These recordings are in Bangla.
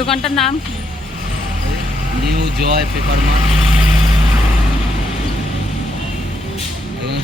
দোকানটার নাম কি? New Joy Paper Mart.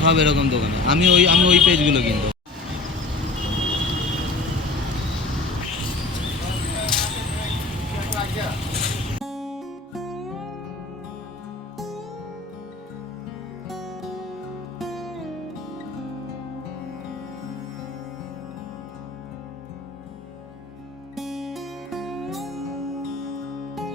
সব এরকম দোকান। আমি ওই আমি ওই পেজগুলো কিনবো।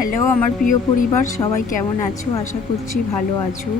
হ্যালো, আমার প্রিয় পরিবার, সবাই কেমন আছো? আশা করছি ভালো আছো।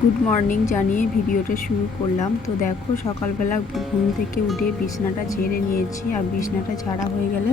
গুড মর্নিং জানিয়ে ভিডিওটা শুরু করলাম। তো দেখো, সকালবেলা ঘুম থেকে উঠে বিছনাটা ঝেড়ে নিয়েছি আর বিছনাটা ঝাড়া হয়ে গেলে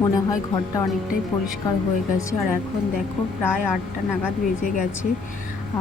মনে হয় ঘরটা অনেকটাই পরিষ্কার হয়ে গেছে। আর এখন দেখো, প্রায় আটটা নাগাদ বেজে গেছে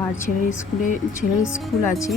আর ছেলের স্কুলে, ছেলের স্কুল আছে।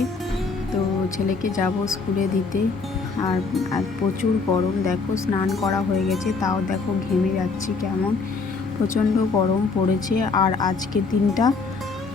তো ছেলেকে যাব স্কুলে দিতে। আর প্রচুর গরম। দেখো, স্নান করা হয়ে গেছে। তাও দেখো, ঘেমে যাচ্ছি কেমন। প্রচণ্ড গরম পড়েছে আর আজকের দিনটা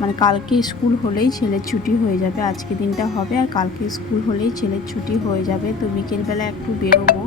মানে কালকে স্কুল হলেই ছেলের ছুটি হয়ে যাবে, আজকে দিনটা হবে আর কালকে স্কুল হলেই ছেলের ছুটি হয়ে যাবে। তো বিকেলবেলা একটু বেরোবো,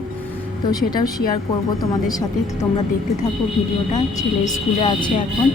তো সেটাও শেয়ার করব তোমাদের সাথে। তো তোমরা দেখতে থাকো ভিডিওটা, ছেলে স্কুলে আছে এখন।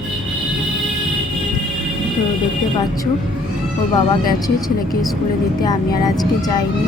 তো দেখতে পাচ্ছ, ওর বাবা গেছে ছেলেকে স্কুলে দিতে, আমি আর আজকে যাইনি।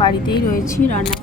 বাড়িতেই রয়েছি রান্না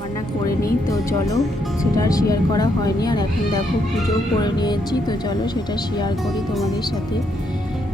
করে নিই। তো চলো, সেটা আর শেয়ার করা হয়নি। আর এখন দেখো পুজো করে নিয়েছি। তো চলো, সেটা শেয়ার করি তোমাদের সাথে।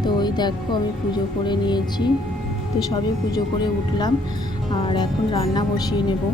তো ওই দেখো, আমি পুজো করে নিয়েছি। তো সবই পুজো করে উঠলাম। আর এখন রান্না বসিয়ে নেব।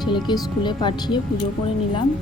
ছেলেকে স্কুলে পাঠিয়ে পুজো করে নিলাম।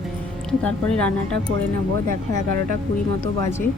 তো তারপরে রান্নাটা করে নেব। দেখো, এগারোটা কুড়ি মতো বাজে।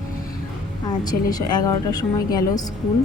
আর ছেলে এগারোটার সময় গেল স্কুল।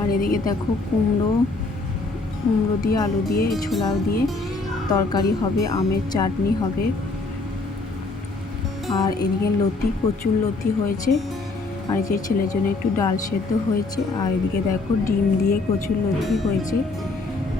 আর এদিকে দেখো কুমড়ো কুমড়ো দিয়ে, আলু দিয়ে ছোলা দিয়ে তরকারি হবে, আমের চাটনি হবে। আর এদিকে লতি, প্রচুর লতি হয়েছে। আর যে ছেলের জন্য একটু ডাল সেদ্ধ হয়েছে। আর এদিকে দেখো ডিম দিয়ে কচুর লতি হয়েছে।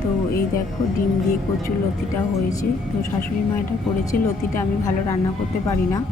তো এই দেখো ডিম দিয়ে কচুর লতিটা হয়েছে। তো শাশুড়ি মা এটা করেছে। লতিটা আমি ভালো রান্না করতে পারি না।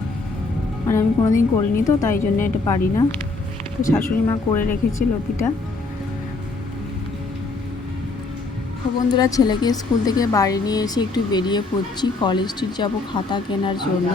মানে আমি কোনোদিন করিনি তো, তাই জন্য এটা পারি না। তো শাশুড়ি মা করে রেখেছে লতিটা। তো বন্ধুরা, ছেলেকে স্কুল থেকে বাড়ি নিয়ে এসে একটু বেরিয়ে পড়ছি। কলেজ স্ট্রিট যাব খাতা কেনার জন্য।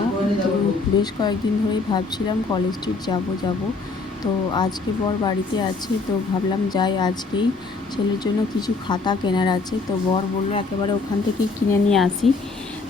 বেশ কয়েকদিন ধরেই ভাবছিলাম কলেজ স্ট্রিট যাব যাব। তো আজকে বর বাড়িতে আছে, তো ভাবলাম যাই আজকেই। ছেলের জন্য কিছু খাতা কেনার আছে, তো বর বলল একেবারে ওখান থেকেই কিনে নিয়ে আসি।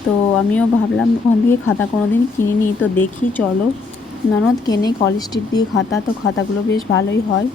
তো আমিও ভাবলাম ওখান থেকে খাতা কোনো দিন কিনিনি, তো দেখি চলো। ননদ কেনে কলেজ স্ট্রিট দিয়ে খাতা, তো খাতাগুলো বেশ ভালোই হয়।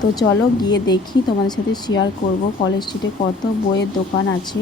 তো চলো গিয়ে দেখি তোমাদের সাথে শেয়ার করব। কলেজ স্ট্রিটে কত বইয়ের দোকান আছে,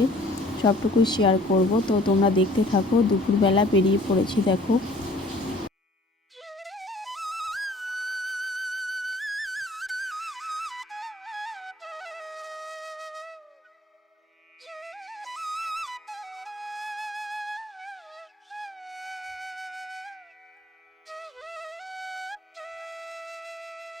সবটুকুই শেয়ার করব। তো তোমরা দেখতে থাকো, দুপুরবেলা বেরিয়ে পড়েছি, দেখো।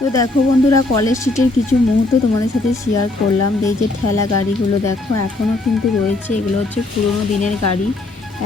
তো দেখো বন্ধুরা কলেজ স্ট্রিটের কিছু মুহূর্ত তোমাদের সাথে শেয়ার করলাম। এই যে ঠেলা গাড়িগুলো দেখো এখনও কিন্তু রয়েছে। এগুলো হচ্ছে পুরোনো দিনের গাড়ি।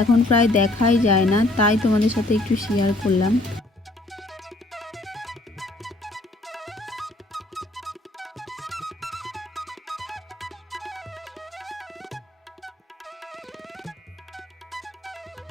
এখন প্রায় দেখাই যায় না, তাই তোমাদের সাথে একটু শেয়ার করলাম।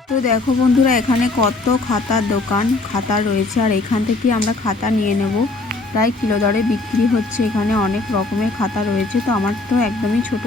তো দেখো বন্ধুরা, এখানে কত খাতার দোকান, খাতা রয়েছে, আর এখান থেকে আমরা খাতা নিয়ে নেব। প্রায় কিলো দরে বিক্রি হচ্ছে, এখানে অনেক রকমের খাতা রয়েছে। তো আমার তো একদমই ছোট,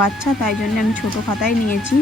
বাচ্চা, তাই জন্য আমি ছোট খাতাই নিয়েছি।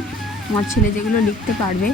আমার ছেলে যেগুলো লিখতে পারবে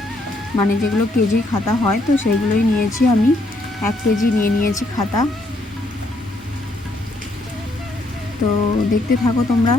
মানে যেগুলো কেজি খাতা হয়, তো সেগুলোই নিয়েছি আমি। এক কেজি নিয়ে নিয়েছি খাতা। তো দেখতে থাকো তোমরা।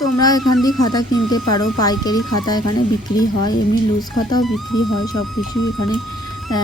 তোমরা এখান দিয়ে খাতা কিনতে পারো। পাইকারি খাতা এখানে বিক্রি হয়, এমনি লুজ খাতাও বিক্রি হয় সব কিছুই এখানে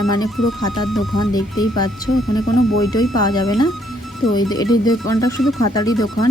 মানে পুরো খাতার দোকান দেখতেই পাচ্ছ। এখানে কোনো বই টই পাওয়া যাবে না। তো এটি দোকানটা শুধু খাতারই দোকান।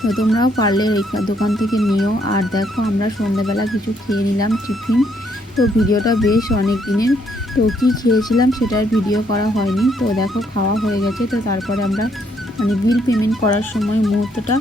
তো তোমরাও পারলে এই দোকান থেকে নিও। আর দেখো, আমরা সন্ধ্যাবেলা কিছু খেয়ে নিলাম টিফিন। তো ভিডিওটা বেশ অনেক দিনের। তো কী খেয়েছিলাম সেটার ভিডিও করা হয়নি। তো দেখো, খাওয়া হয়ে গেছে। তো তারপরে আমরা মানে বিল পেমেন্ট করার সময় মুহূর্তটা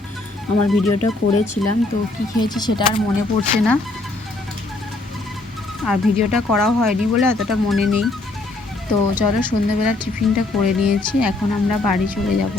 আমার ভিডিওটা করেছিলাম, তো কী খেয়েছি সেটা আর মনে পড়ছে না। আর ভিডিওটা করাও হয়নি বলে এতটা মনে নেই। তো চলো সন্ধ্যেবেলা টিফিনটা করে নিয়েছি, এখন আমরা বাড়ি চলে যাব।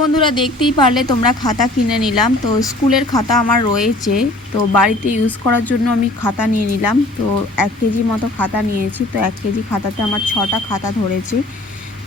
বন্ধুরা দেখতেই পারলে তোমরা খাতা কিনে নিলাম। তো স্কুলের খাতা আমার রয়েছে। তো বাড়িতে ইউজ করার জন্য আমি খাতা নিয়ে নিলাম। তো এক কেজি মতো খাতা নিয়েছি। তো এক কেজি খাতাতে আমার ছটা খাতা ধরেছে।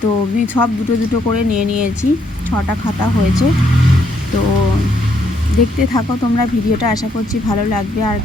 তো আমি সব দুটো দুটো করে নিয়ে নিয়েছি। ছটা খাতা হয়েছে। তো দেখতে থাকো তোমরা ভিডিওটা। আশা করছি ভালো লাগবে। আর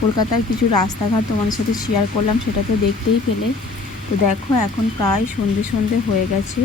কলকাতার কিছু রাস্তাঘাট তোমাদের সাথে শেয়ার করলাম, সেটা তো দেখতেই পেলে। তো দেখো, এখন প্রায় সন্ধে সন্ধে হয়ে গেছে।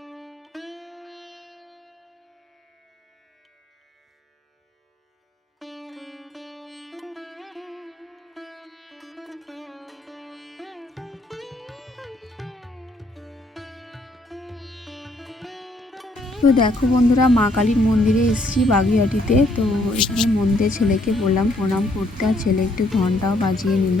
তো দেখো বন্ধুরা, মা কালীর মন্দিরে এসেছি বাগুইহাটিতে। তো এখানে মন্দিরে ছেলেকে বললাম প্রণাম করতে আর ছেলে একটু ঘন্টাও বাজিয়ে নিল।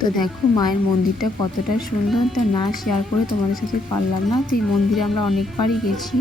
তো দেখো মায়ের মন্দিরটা কতটা সুন্দর। তা না শেয়ার করে তোমাদের সাথে পারলাম না। তো এই মন্দিরে আমরা অনেকবারই গেছি।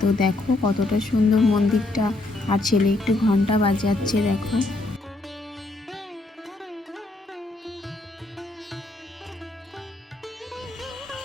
তো দেখো কতটা সুন্দর মন্দিরটা। আর ছেলে একটু ঘণ্টা বাজাচ্ছে, দেখো।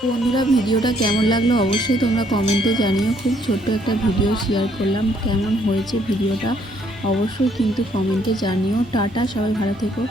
বন্ধুরা, ভিডিওটা কেমন লাগল অবশ্যই তোমরা কমেন্টে জানিও। খুব ছোট্ট একটা ভিডিও শেয়ার করলাম। কেমন হয়েছে ভিডিওটা অবশ্যই কিন্তু কমেন্টে জানিও। টাটা, সবাই ভালো থেকো।